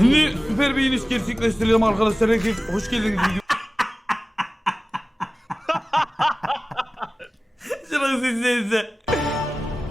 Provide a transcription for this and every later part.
Şimdi süper bir iniş gerçekleştirelim arkadaşlar. Herkes hoş geldiniz. Şurası izle izle.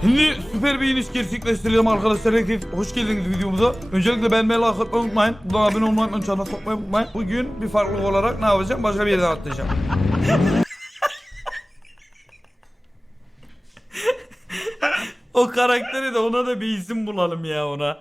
Şimdi süper bir iniş gerçekleştirelim arkadaşlar. Herkes hoş geldiniz videomuza. Öncelikle ben like atmayı unutmayın. Buradan abone olmayı unutmayın. Çana sokmayı unutmayın. Bugün bir farklılık olarak ne yapacağım? Başka bir yerden atlayacağım. o karakteri de ona da bir isim bulalım ya ona.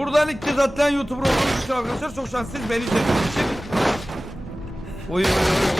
Buradan ilk kez atlayan YouTuber olduğunuz için arkadaşlar çok şanslısınız beni izlediğiniz için. Oy oy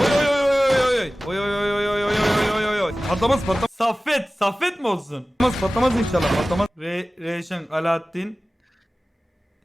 oy oy oy oy oy oy oy oy oy oy oy oy oy oy Patlamaz patlamaz. Saffet, Saffet mi olsun? Patlamaz patlamaz inşallah patlamaz. Re Reyşen Alaaddin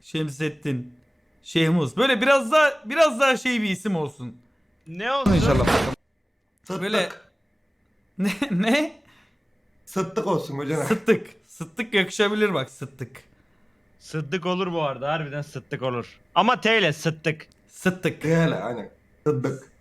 Şemsettin Şehmuz. Böyle biraz daha biraz daha şey bir isim olsun. Ne oldu? İnşallah patlamaz. Sıttık. Böyle ne ne? Sıttık olsun hocam. Sıttık. Sıttık yakışabilir bak sıttık. Sıddık olur bu arada. Harbiden sıddık olur. Ama T ile sıddık. Sıttık. Değil aynen. Sıttık.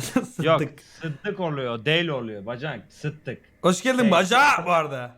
Sıttık. Yok sıddık oluyor. Değil oluyor. Bacanak sıddık. Hoş geldin Şey- baca bu arada.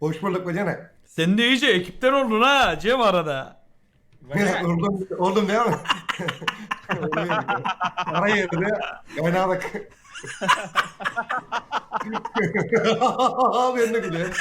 Hoş bulduk hocam. Sen de iyice ekipten oldun ha Cem arada. Bacanak. oldum, oldum değil mi? Ara yerde kaynadık. ben de gülüyorum.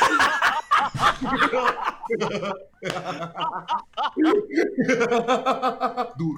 Dur.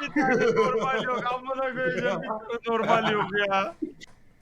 bir tane normal yok. Amına koyacağım. Bir tane normal yok ya.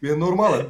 Ben normalim.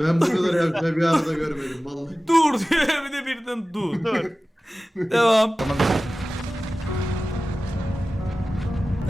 Ben bu kadar yapmayı bir arada görmedim vallahi. Dur diyor bir de birden dur. Dur. Devam.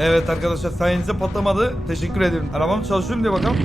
Evet arkadaşlar sayenizde patlamadı. Teşekkür ederim. Arabam çalışıyor mu diye bakalım.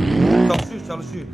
Çalışıyor çalışıyor.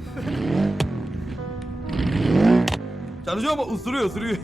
Çalışıyor ama ısırıyor ısırıyor.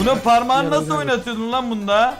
Buna parmağını nasıl oynatıyordun lan bunda?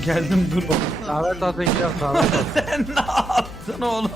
Geldim dur. Davet atın gidelim davet atın. Sen ne yaptın oğlum?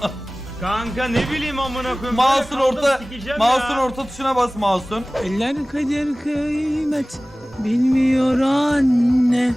Kanka ne bileyim amına koyayım. Mouse'un orta mouse'un orta tuşuna bas mouse'un. Eller kader kıymet bilmiyor anne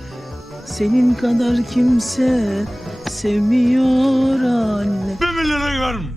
Senin kadar kimse sevmiyor anne Bir milyona görüm.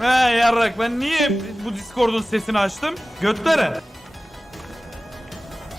He yarrak ben niye bu Discord'un sesini açtım? Götlere.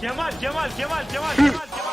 Kemal Kemal Kemal Kemal Kemal Kemal.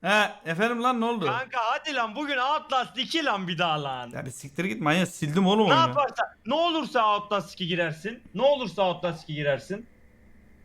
He efendim lan ne oldu? Kanka hadi lan bugün Outlast 2 lan bir daha lan. Ya bir siktir git manyak sildim oğlum Ne oyunu. yaparsan ne olursa Outlast 2 girersin. Ne olursa Outlast 2 girersin.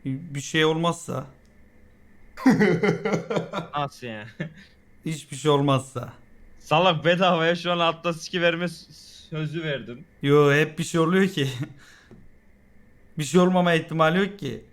Bir şey olmazsa. Nasıl yani? Hiçbir şey olmazsa. Salak bedavaya şu an Outlast 2 verme s- sözü verdim. Yo hep bir şey oluyor ki. bir şey olmama ihtimali yok ki.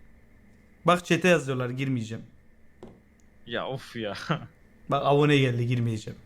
Bak chat'e yazıyorlar girmeyeceğim. Ya of ya. Bak abone geldi girmeyeceğim.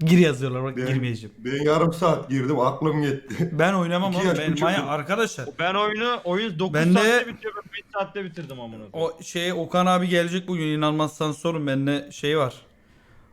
Gir yazıyorlar bak Ben- girmeyeceğim. Ben yarım saat girdim aklım gitti. Ben oynamam İki oğlum yaş ben buçuk manyak yıl. arkadaşlar. Ben oyunu oyun 9 Ben de- saatte bitiyor ben 5 saatte bitirdim amına koyayım. O şey Okan abi gelecek bugün inanmazsan sorun bende şey var.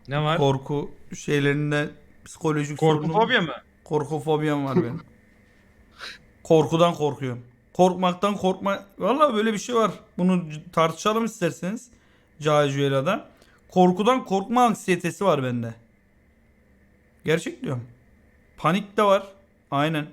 Ne var? Korku şeylerinde psikolojik Korku sorunum- fobya mı? Korku fobiyam var benim. Korkudan korkuyorum. Korkmaktan korkma. Vallahi böyle bir şey var. Bunu tartışalım isterseniz. Cahil Korkudan korkma anksiyetesi var bende. Gerçek diyorum. Panik de var. Aynen.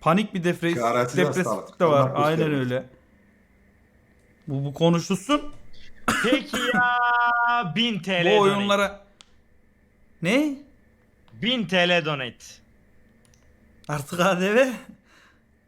Panik bir defre Çaresiz depresiflik hastalık. de var. Allah Aynen göstermesin. öyle. Bu, bu konuşulsun. Peki ya 1000 TL bu donate. oyunlara... Ne? 1000 TL donate. Artık ADV.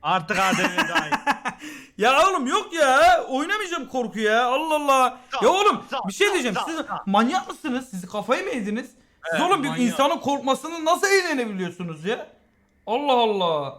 Artık ADV dahil. Ya oğlum yok ya. Oynamayacağım korku ya. Allah Allah. Ya oğlum bir şey diyeceğim. Siz sağ. manyak mısınız? Siz kafayı mı yediniz? Siz Evet, oğlum bir manyak. insanın korkmasını nasıl eğlenebiliyorsunuz ya? Allah Allah.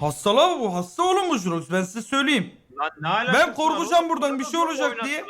Hastalığa bu. Hasta oğlum bu Jurox. Ben size söyleyeyim. Lan ne alakası Ben korkacağım buradan, bir şey olacak diye.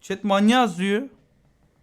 Chat manyağız diyor.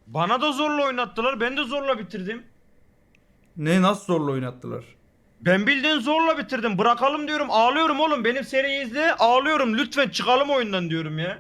Bana da zorla oynattılar. Ben de zorla bitirdim. Ne nasıl zorla oynattılar? Ben bildiğin zorla bitirdim. Bırakalım diyorum. Ağlıyorum oğlum. Benim seriyi izle. Ağlıyorum. Lütfen çıkalım oyundan diyorum ya.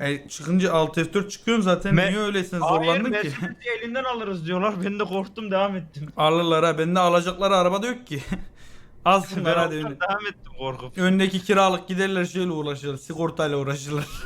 E, çıkınca alt F4 çıkıyorsun zaten. Me- Niye öylesin Hayır zorlandın ki? Mercedes'i elinden alırız diyorlar. Ben de korktum devam ettim. Alırlar ha. Bende alacakları arabada yok ki. Alsınlar Ben hadi. ondan önü- devam ettim korkup. Öndeki kiralık giderler şeyle uğraşırlar. Sigortayla uğraşırlar.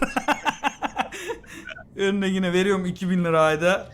Önüne yine veriyorum 2000 lira ayda.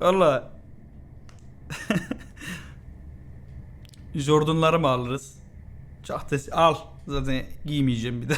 Valla. Jordan'ları mı alırız? Çahtesi al. Zaten giymeyeceğim bir de.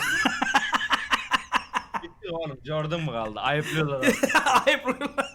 Bitti oğlum. Jordan mı kaldı? Ayıplıyorlar artık. Ayıplıyorlar.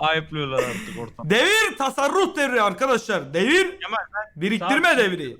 Ayıplıyorlar artık ortam. Devir tasarruf devri arkadaşlar. Devir Kemal ben biriktirme devri.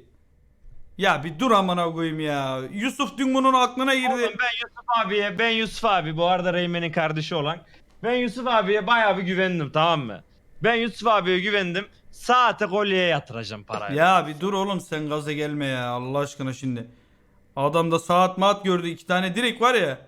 Ya bir dur amına koyayım ya. Yusuf dün bunun aklına girdi. Oğlum ben Yusuf abiye, ben Yusuf abi bu arada Reymen'in kardeşi olan. Ben Yusuf abiye bayağı bir güvendim tamam mı? Ben Yusuf abiye güvendim. Saate kolyeye yatıracağım parayı. Ya bir dur oğlum sen gaza gelme ya Allah aşkına şimdi. Adam da saat maat gördü iki tane direkt var ya.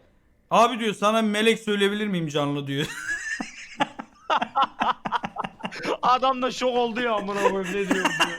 Abi diyor sana melek söyleyebilir miyim canlı diyor. Adam da şok oldu ya amına koyayım ne diyor diyor.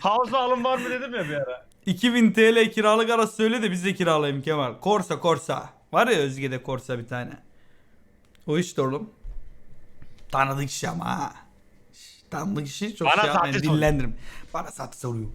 Havza alım var mı dedim ya bir ara. 2000 TL kiralık arası söyle de biz de kiralayayım Kemal. Korsa Korsa. Var ya Özge'de Korsa bir tane. O işte oğlum. Tanıdık iş ama ha. Tanıdık işi çok Bana şey yapmayın dillendiririm. Bana saati soruyor.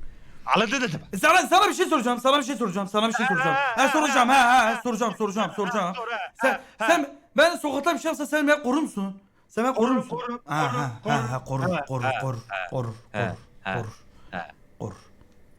Alıdı dedim. E Sana, sana bir şey soracağım. Sana bir şey soracağım. Sana bir şey soracağım. Ha soracağım. Ha ha soracağım soracağım soracağım. Sor, ha, Sen ha, ha. sen ben sokakta bir şey yapsa sen beni korur musun? Sen beni korur Korurum, musun? Ha ha korurum, ha ha korur korur Ha, korur ha, korur ha, korur ha, korur ha. korur.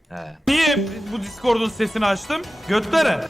He. Niye bu Discord'un sesini açtım? Götlere.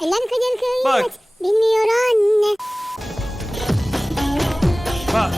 Eller kader Bak. kıymet bilmiyor anne. Bak.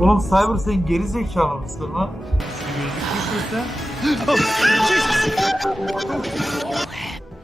Oğlum Cyber sen geri zekalı mısın lan?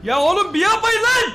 ya oğlum bir yapmayın lan!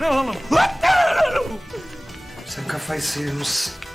Ne oğlum? Sen kafayı sıyırmışsın.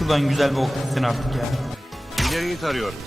Şuradan güzel bir ok gitsin artık ya. İleriyi tarıyorum.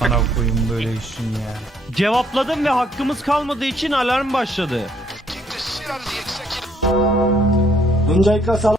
Bana koyayım böyle işin ya. Cevapladım ve hakkımız kalmadığı için alarm başladı.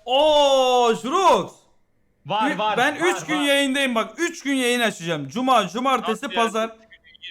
Oo Şurux! Var var. ben var, 3 gün var. yayındayım bak. 3 gün yayın açacağım. Cuma, cumartesi, Nasıl yani? pazar.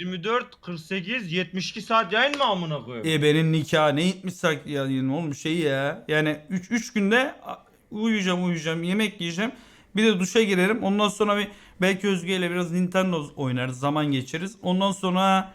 24, 48, 72 saat yayın mı amına koyayım? E benim nikah ne 70 saat ya ne olmuş şey ya. Yani 3 3 günde uyuyacağım uyuyacağım yemek yiyeceğim. Bir de duşa girerim. Ondan sonra bir belki Özge ile biraz Nintendo oynarız. Zaman geçiririz. Ondan sonra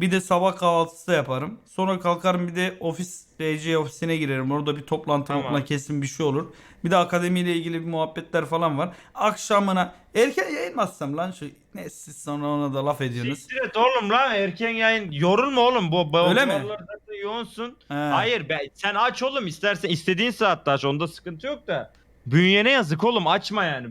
bir de sabah kahvaltısı yaparım. Sonra kalkarım bir de ofis DC ofisine girerim. Orada bir toplantı Tamam. toplantı kesin bir şey olur. Bir de akademiyle ilgili bir muhabbetler falan var. Akşamına erken yayın açsam lan şu ne siz sonra ona da laf ediyorsunuz. Siktir et oğlum lan erken yayın. Yorulma oğlum bu. bu Öyle mi? zaten yoğunsun. He. Hayır be, sen aç oğlum istersen istediğin saatte aç onda sıkıntı yok da. Bünyene yazık oğlum açma yani.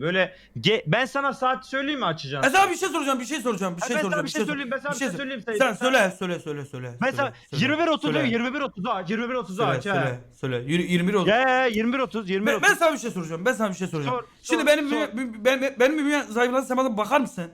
Böyle ge- ben sana saat söyleyeyim mi açacağını? Ben bir şey soracağım, bir şey soracağım, bir şey, şey, şey ben soracağım. sana bir şey söyleyeyim. Ben sana bir şey söyleyeyim. Sen, sen söyle, söyle, söyle, söyle. Ben sana 21.30 diyor, 21.30 aç. 21.30 aç. Söyle, söyle. Yürü- 21 oldu. Ya 21.30 Ben, 21.30. ben sana bir şey soracağım. Ben sana bir şey soracağım. Sor, Şimdi sor, benim sor. bünye- bü- ben, ben- benim bünye zayıflanan semadan bakar mısın?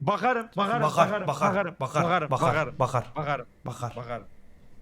Bakarım, bakarım, bakarım, bakarım, bakar, bakarım, bakar, bakarım, bakar, bakarım, bakar, bakarım,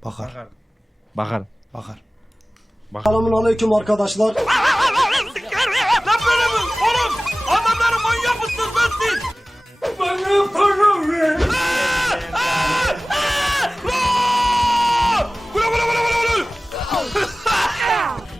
bakar, bakarım, bakarım. bakarım. Selamun aleyküm arkadaşlar. Ah, ah, ah, Lan böyle mi? Oğlum! Adamları manyak mısınız lan siz? Bana para ver.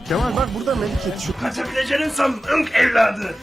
Kemal bak burada Melike şu Kaçabileceğini sandın evladı.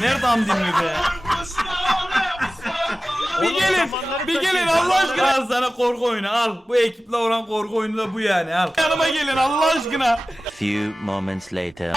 Nerede am dinliyor be? Bir gelin, bir gelin Allah aşkına. Al sana korku oyunu al. Bu ekiple olan korku oyunu da bu yani al. Yanıma gelin Allah aşkına. Few moments later.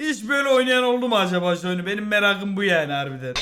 Hiç böyle oynayan oldu mu acaba şu oyunu? Benim merakım bu yani harbiden.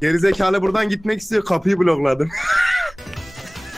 Gerizekalı buradan gitmek istiyor kapıyı blokladım.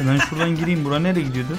Ben şuradan gireyim. Bura nereye gidiyordu?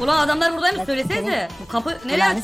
Ulan adamlar buradaymış söylesenize. Bu kapı nereye aç?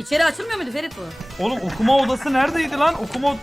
İçeri açılmıyor muydu Ferit bu? Oğlum okuma odası neredeydi lan? Okuma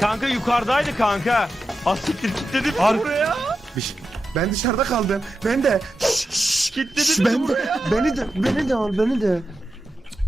Kanka yukarıdaydı kanka. Asiktir kilitledi bizi Har- buraya. Bir şey- Ben dışarıda kaldım. Ben de. Şşş, şşş, Kilitledi şşş, bizi ben de. buraya. Beni de. Beni de al. Beni de.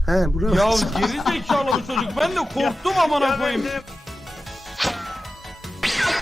He buraya. Ya geri zekalı bu çocuk. Ben de korktum amına Ya koyayım. ben de-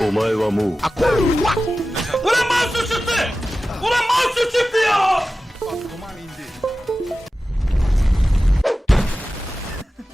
お前はもう Ulan mouse çıktı. Ulan mouse çıktı ya.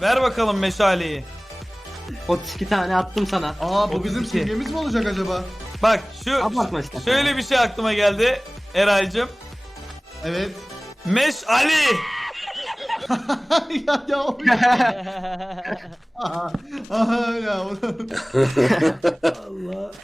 Ver bakalım meşaleyi. 32 tane attım sana. Aa bu bizim 32. simgemiz mi olacak acaba? Bak şu Abartma işte. şöyle bir şey aklıma geldi. Eraycım. Evet. Meşali. ya ya. o- Aha, aha ya. Allah.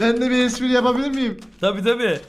Ben de bir espri yapabilir miyim? Tabi tabi.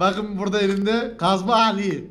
Bakın burada elimde kazma Ali.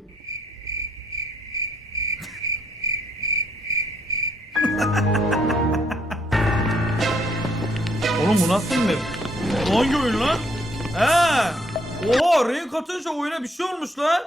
Oğlum bu nasıl bir map? Hangi oyun lan? He. Renk atınca oyuna bir şey olmuş lan.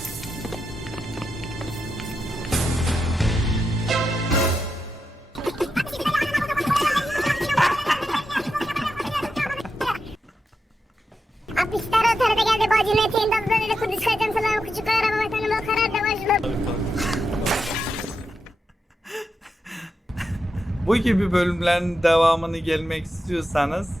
Gibi bölümlerin devamını gelmek istiyorsanız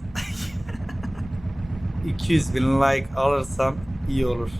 200 bin like alırsam iyi olur.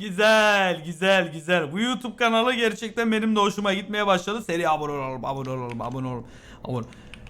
Güzel, güzel, güzel. Bu YouTube kanalı gerçekten benim de hoşuma gitmeye başladı. Seri abone olalım, abone olalım, abone olalım. Abone.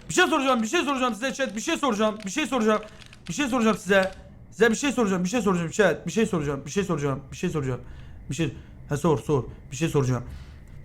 Bir şey soracağım, bir şey soracağım size chat, bir şey soracağım, bir şey soracağım. Bir şey soracağım size. Size bir şey soracağım, bir şey soracağım chat, bir şey soracağım, bir şey soracağım, bir şey soracağım. Bir şey Ha sor, sor. Bir şey soracağım.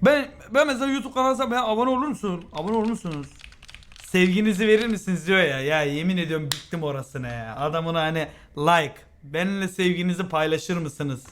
Ben ben mesela YouTube kanalına ben abone olur musun? Abone olur musunuz? Sevginizi verir misiniz diyor ya. Ya yemin ediyorum bittim orasına ya. Adamın hani like. Benimle sevginizi paylaşır mısınız?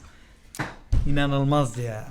İnanılmaz ya.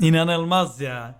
İnanılmaz ya.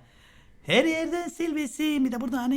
Her yerden silbesin. Bir de burada hani